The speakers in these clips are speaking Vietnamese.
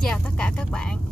chào tất cả các bạn.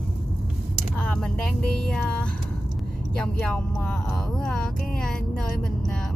À, mình đang đi à, vòng vòng à, ở à, cái à, nơi mình à,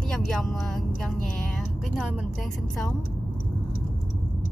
cái vòng vòng à, gần nhà cái nơi mình đang sinh sống.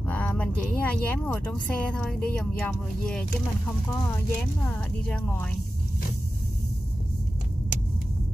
Và mình chỉ à, dám ngồi trong xe thôi đi vòng vòng rồi về chứ mình không có dám à, đi ra ngoài.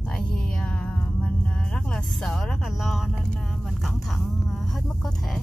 Tại vì à, mình rất là sợ rất là lo nên à, mình cẩn thận à, hết mức có thể.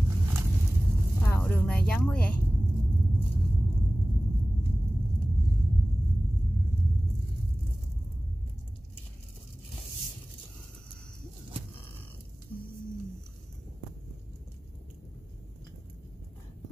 Vào đường này vắng quá vậy.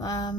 À,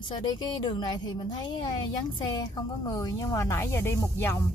sợ đi cái đường này thì mình thấy ờ, vắng xe không có người. Nhưng mà nãy giờ đi một vòng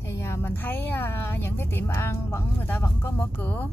thì ờ, mình thấy ờ, những cái tiệm ăn vẫn người ta vẫn có mở cửa.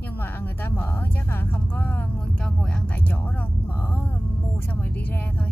Nhưng mà người ta mở chắc là không có cho ngồi ăn tại chỗ đâu. Mở mua xong rồi đi ra thôi.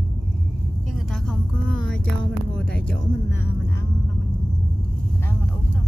Chứ người ta không có cho mình ngồi tại chỗ mình mình, mình ăn mình uống đâu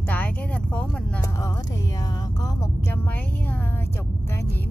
hiện tại cái thành phố mình à, ở thì à, có một trăm mấy à, chục ca nhiễm.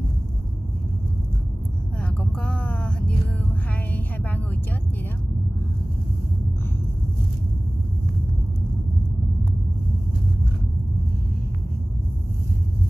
Và cũng có hình như hai hai, ba người chết gì đó.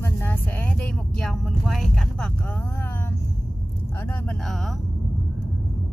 Mình sẽ đi một vòng, mình quay cảnh vật ở ở nơi mình ở.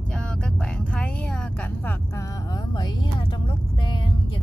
Cho các bạn thấy cảnh vật ở Mỹ trong lúc đang dịch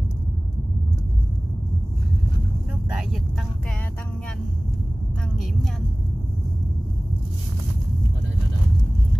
lúc đại dịch tăng ca tăng nhanh tăng nhiễm nhanh ở đây là đâu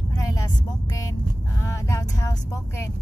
ở đây là Spokane à, downtown Spokane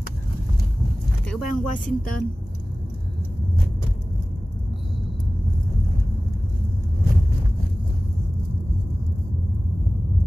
tiểu bang Washington.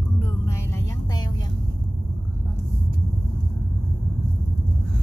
Con đường này là vắng teo vậy?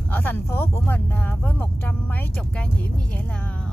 Ở thành phố của mình à, với một trăm mấy chục ca nhiễm như vậy là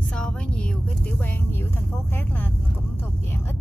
so với nhiều cái tiểu bang nhiều thành phố khác là cũng thuộc dạng ít.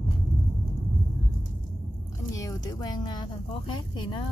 Nhiều tiểu bang à, thành phố khác thì nó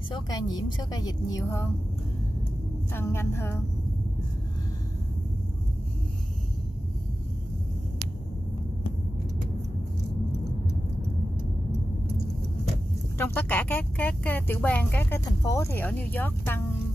số ca nhiễm, số ca dịch nhiều hơn tăng nhanh hơn. Trong tất cả các các tiểu bang, các cái thành phố thì ở New York tăng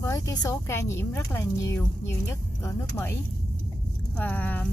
với cái số ca nhiễm rất là nhiều nhiều nhất ở nước Mỹ. Và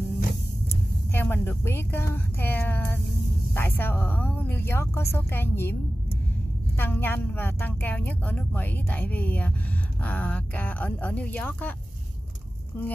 theo mình được biết theo, tại sao ở New York có số ca nhiễm tăng nhanh và tăng cao nhất ở nước Mỹ. Tại vì à, à ở ở New York á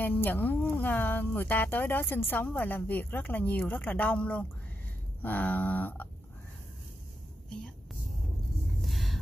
những à, người ta tới đó sinh sống và làm việc rất là nhiều rất là đông luôn. À,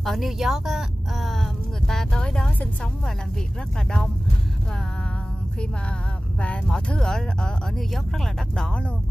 ở New York á, à, người ta tới đó sinh sống và làm việc rất là đông. Và khi mà và mọi thứ ở ở ở New York rất là đắt đỏ luôn.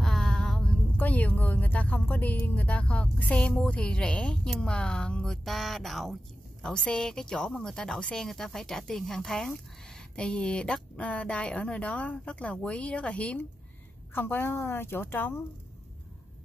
À, có nhiều người người ta không có đi người ta không, xe mua thì rẻ nhưng mà người ta đậu đậu xe cái chỗ mà người ta đậu xe người ta phải trả tiền hàng tháng. Tại vì đất ờ, đai ở nơi đó rất là quý rất là hiếm không có chỗ trống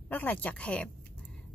rất là chặt hẹp.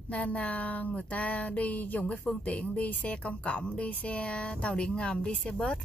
Nên ờ, người ta đi dùng cái phương tiện đi xe công cộng đi xe tàu điện ngầm đi xe bus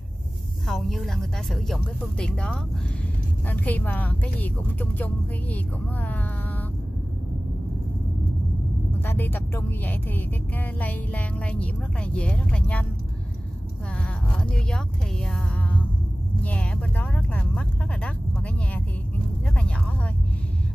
hầu như là người ta sử dụng cái phương tiện đó. Nên khi mà cái gì cũng chung chung cái gì cũng uh, người ta đi tập trung như vậy thì cái, cái lây lan lây nhiễm rất là dễ rất là nhanh. Và ở New York thì uh, nhà ở bên đó rất là mắc rất là đắt. Mà cái nhà thì rất là nhỏ thôi.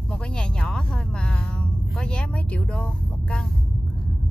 Một cái nhà nhỏ thôi mà có giá mấy triệu đô một căn.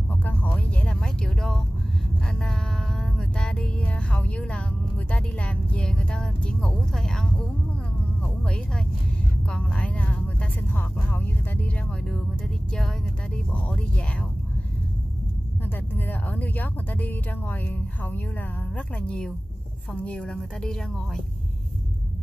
Một căn hộ như vậy là mấy triệu đô. Anh uh, người ta đi à, hầu như là người ta đi làm về người ta chỉ ngủ thôi ăn uống ngủ nghỉ thôi. Còn lại là người ta sinh hoạt là hầu như người ta đi ra ngoài đường người ta đi chơi người ta đi bộ đi dạo. Người ta, người ta ở New York người ta đi ra ngoài hầu như là rất là nhiều phần nhiều là người ta đi ra ngoài.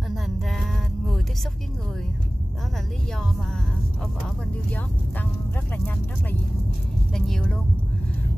Nên thành ra người tiếp xúc với người đó là lý do mà ở, ở bên New York tăng rất là nhanh rất là là nhiều luôn.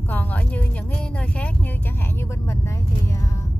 Còn ở như những cái nơi khác như chẳng hạn như bên mình đây thì uh,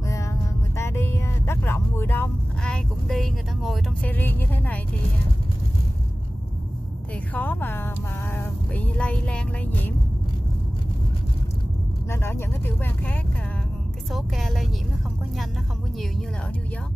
người, ta đi ờ, đất rộng người đông ai cũng đi người ta ngồi trong xe riêng như thế này thì ờ, thì khó mà mà bị lây lan lây nhiễm. Nên ở những cái tiểu bang khác ờ, cái số ca lây nhiễm nó không có nhanh nó không có nhiều như là ở New York.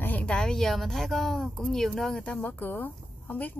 Hiện tại bây giờ mình thấy có cũng nhiều nơi người ta mở cửa. Không biết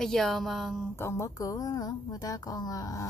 bây giờ mà còn mở cửa nữa người ta còn à,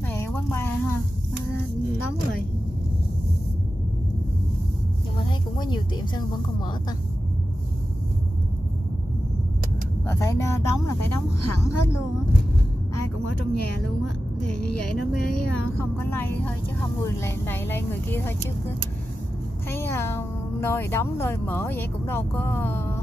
này quán bar ha Nó đóng rồi nhưng mà thấy cũng có nhiều tiệm sao vẫn còn mở ta? Mà phải đóng là phải đóng hẳn hết luôn á. Ai cũng ở trong nhà luôn á. Thì như vậy nó mới ờ, không có lay thôi chứ không người này, này lay người kia thôi chứ thấy ờ, nơi đóng nơi mở vậy cũng đâu có ờ,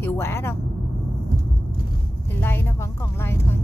hiệu quả đâu. Thì lay nó vẫn còn lay thôi.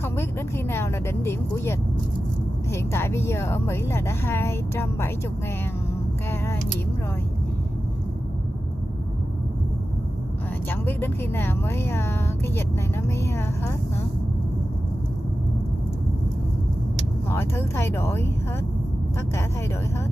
Không biết đến khi nào là đỉnh điểm của dịch. Hiện tại bây giờ ở Mỹ là đã 270 ngàn ca nhiễm rồi. À, chẳng biết đến khi nào mới uh, cái dịch này nó mới uh, hết nữa. Mọi thứ thay đổi hết tất cả thay đổi hết.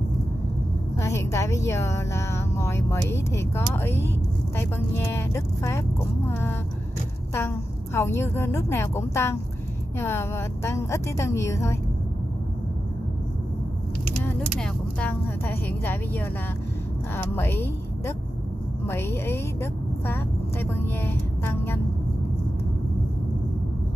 À, hiện tại bây giờ là ngoài Mỹ thì có Ý Tây Ban Nha Đức Pháp cũng uh, tăng. Hầu như nước nào cũng tăng nhưng mà tăng ít chứ tăng nhiều thôi. Nước nào cũng tăng. Hiện tại bây giờ là à, Mỹ Đức Mỹ Ý Đức Pháp Tây Ban Nha tăng nhanh.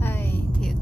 Hay thiệt.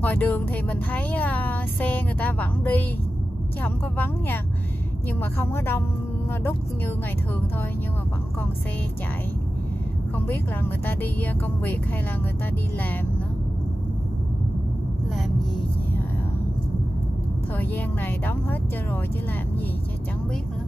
Ngoài đường thì mình thấy uh, xe người ta vẫn đi chứ không có vắng nha. Nhưng mà không có đông Ờ, đúc như ngày thường thôi nhưng mà vẫn còn xe chạy. Không biết là người ta đi ờ, công việc hay là người ta đi làm nữa. Làm gì thời gian này đóng hết cho rồi chứ làm gì chứ chẳng biết nữa.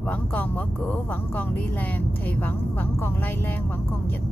Vẫn còn mở cửa vẫn còn đi làm thì vẫn vẫn còn lây lan vẫn còn dịch.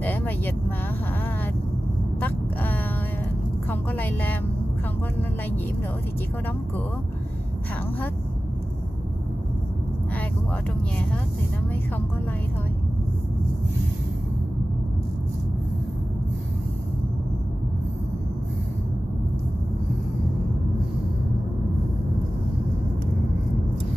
Để mà dịch mà hả tắt à, không có lây lan không có lây nhiễm nữa thì chỉ có đóng cửa thẳng hết. Ai cũng ở trong nhà hết thì nó mới không có lây thôi.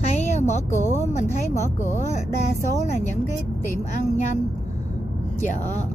Thấy ờ, mở cửa mình thấy mở cửa đa số là những cái tiệm ăn nhanh chợ.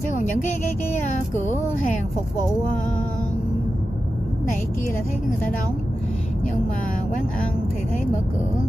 Chứ còn những cái cái cái ờ, cửa hàng phục vụ uh, này kia là thấy người ta đóng. Nhưng mà quán ăn thì thấy mở cửa.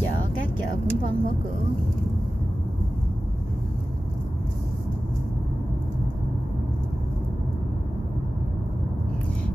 Chợ các chợ cũng vẫn mở cửa.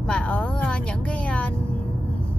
Mà ở ờ, những cái ờ,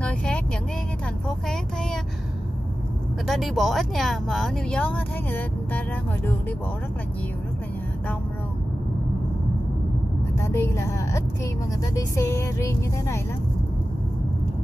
nơi khác những cái, cái thành phố khác thấy ờ, người ta đi bộ ít nha. Mà ở New York thấy người ta, người ta ra ngoài đường đi bộ rất là nhiều rất là ta đi là ít khi mà người ta đi xe riêng như thế này lắm.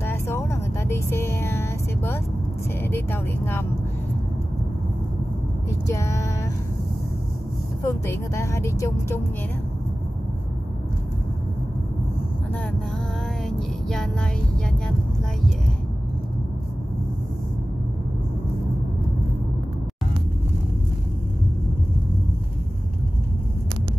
Đa số là người ta đi xe xe bus sẽ đi tàu điện ngầm. Thì cho phương tiện người ta hay đi chung chung vậy đó. Nên nó gia lây gia nhanh lây dễ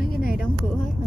mấy cái này đóng cửa hết nè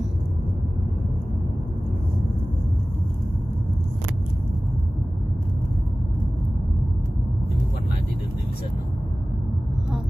Đi muốn quanh lại thì đường Division không? không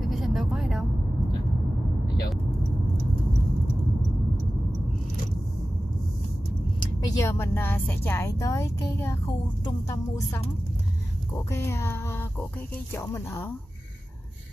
Division đâu có gì đâu Đi dạo bây giờ mình à, sẽ chạy tới cái à, khu sống sắm của cái à, của cái cái chỗ mình ở.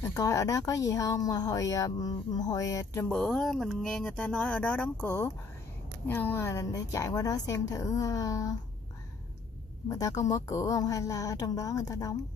Mình coi ở đó có gì không? Mà hồi à, hồi trầm bữa mình nghe người ta nói ở đó đóng cửa. Nhưng mà mình để chạy qua đó xem thử à, người ta có mở cửa không hay là ở trong đó người ta đóng.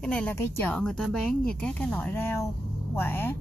Cái này là cái chợ người ta bán về các cái loại rau quả.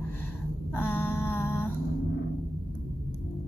À,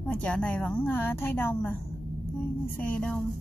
mà chợ này vẫn thấy đông nè thấy xe đông.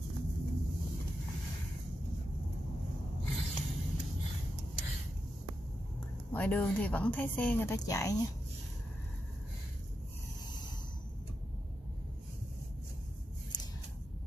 Ngoài đường thì vẫn thấy xe người ta chạy nha.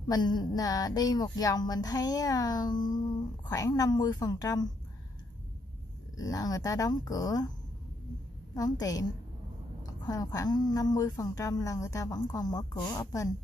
Mình à, đi một vòng mình thấy à, khoảng 50 phần trăm là người ta đóng cửa, đóng tiệm. Khoảng- khoảng 50 phần trăm là người ta vẫn còn mở cửa open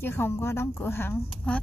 chứ không có đóng cửa hẳn, hết.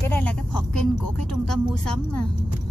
Cái đây là cái parking của cái trung tâm mua sắm nè.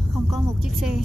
Không có một chiếc xe.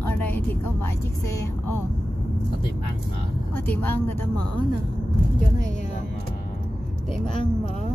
Ở đây thì có vài chiếc xe. Ồ, có tiệm ăn mở có tiệm ăn người ta mở nè. Chỗ này à, còn à, tiệm ăn mở.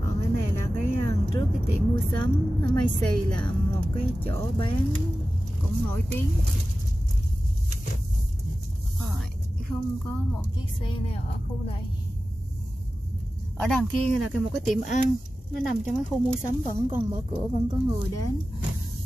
Còn cái này là cái à, trước cái tiệm mua sắm. Nó Macy là một cái chỗ bán cũng nổi tiếng. Không có một chiếc xe nào ở khu này ở đằng kia là cái một cái tiệm ăn. Nó nằm trong cái khu mua sắm vẫn còn mở cửa vẫn có người đến.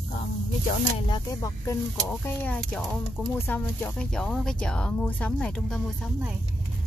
Còn cái chỗ này là cái bậc kinh của cái à, chỗ của mua sắm chỗ cái chỗ cái chợ mua sắm này trung tâm mua sắm này.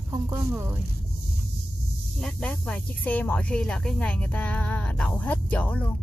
Không có người. Lác đác vài chiếc xe mọi khi là cái ngày người ta đậu hết chỗ luôn.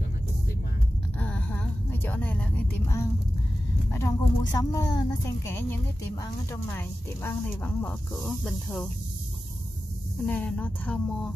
Chỗ này cũng tiệm ăn. À hả cái chỗ này là cái tiệm ăn. Ở trong khu mua sắm nó nó xen kẽ những cái tiệm ăn ở trong này. Tiệm ăn thì vẫn mở cửa bình thường cái này là nó Tower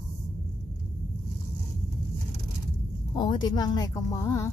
Ủa cái tiệm ăn này còn mở hả?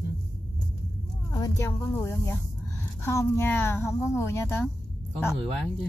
Ừ. Ở bên trong có người không vậy? Không nha, không có người nha Tấn có Đó. người bán chứ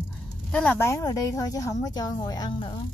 Tức là bán rồi đi thôi chứ không có cho ngồi ăn nữa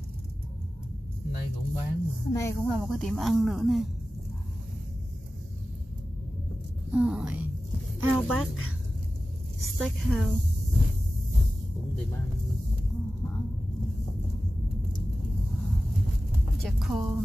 đây cũng bán. Cái này cũng là một cái tiệm ăn nữa nè Rồi Outback Steakhouse cũng tiệm ăn Jaco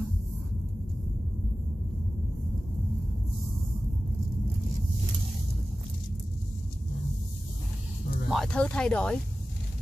Nó ra- mọi thứ thay đổi.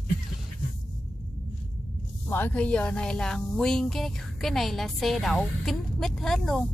Mọi khi giờ này là nguyên cái cái này là xe đậu kín mít hết luôn.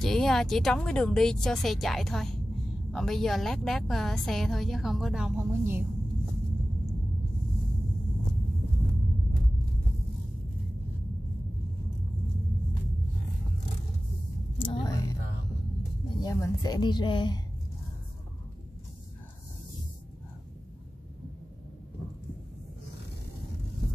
Chỉ à, chỉ trống cái đường đi cho xe chạy thôi. Còn bây giờ lác đác à, xe thôi chứ không có đông không có nhiều tiệm rồi ăn tao bây giờ mình sẽ đi ra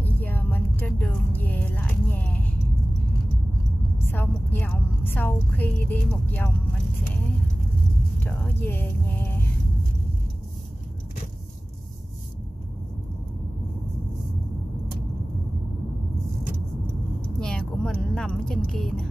Bây giờ mình trên đường về lại nhà Sau một vòng sau khi đi một vòng, Mình sẽ trở về nhà. Nhà của mình nằm ở trên kia nè.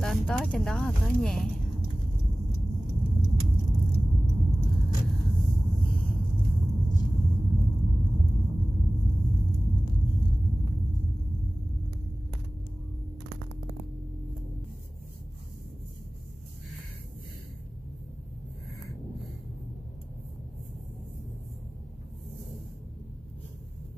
Lên tới trên đó là tới nhà.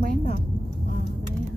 Bán bán đâu ờ, đây hả?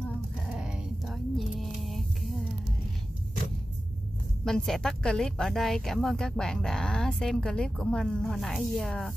ok tối nhạc mình sẽ tắt clip ở đây. Cảm ơn các bạn đã xem clip của mình hồi nãy giờ.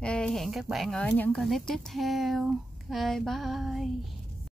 Ok, hẹn các bạn ở những clip tiếp theo. Ok bye.